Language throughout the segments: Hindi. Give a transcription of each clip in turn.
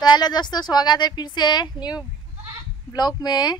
तो हेलो दोस्तों, स्वागत है फिर से न्यू ब्लॉग में।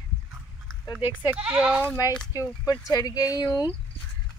तो देख सकती हो, मैं इसके ऊपर चढ़ गई हूँ।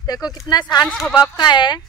देखो कितना शांत स्वभाव का है। ये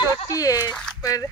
छोटी है, पर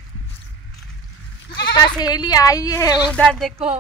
इसका सहेली आई है उधर, देखो।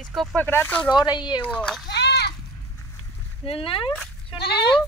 इसको पकड़ा तो रो रही है वो। ना सुनो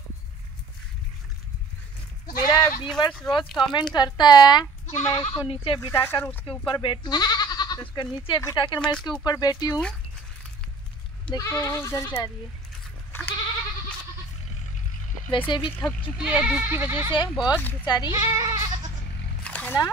मेरा व्यूवर्स रोज कमेंट करता है। कि मैं इसको नीचे बिठा कर उसके ऊपर बैठूं। तो उसको नीचे बिठा कर मैं उसके ऊपर बैठी हूँ। देखो, वो उधर जा रही है। वैसे भी थक चुकी है धूप की वजह से, बहुत बेचारी। है ना?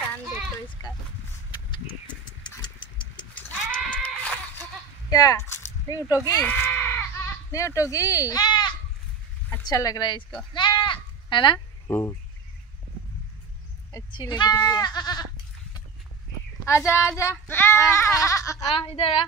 कान देखो इसका। क्या? नहीं उठोगी? नहीं उठोगी? अच्छा लग रहा है इसको। है ना? अच्छी लग रही है। आजा आजा। आ, आ, इधर आ।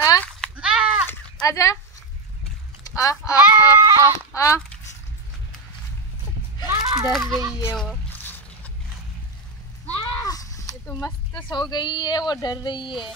आ आजा। आ आ आ आ डर रही है वो। ये तो मस्त सो गई है वो डर रही है।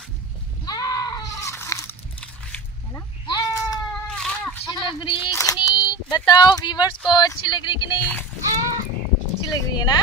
है ना? अच्छी लग रही है कि नहीं? बताओ व्यूवर्स को अच्छी लग रही कि नहीं अच्छी लग रही है ना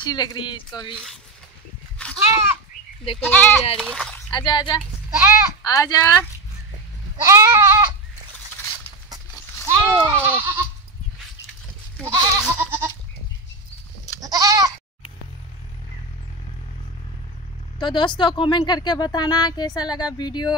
अच्छी लग रही है इसको भी। देखो, वो भी आ रही है। आजा आजा। आजा। तो दोस्तों कमेंट करके बताना कैसा लगा वीडियो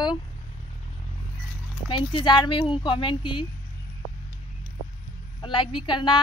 मैं इंतज़ार में हूँ कमेंट की। और लाइक भी करना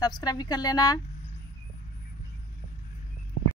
सब्सक्राइब भी कर लेना।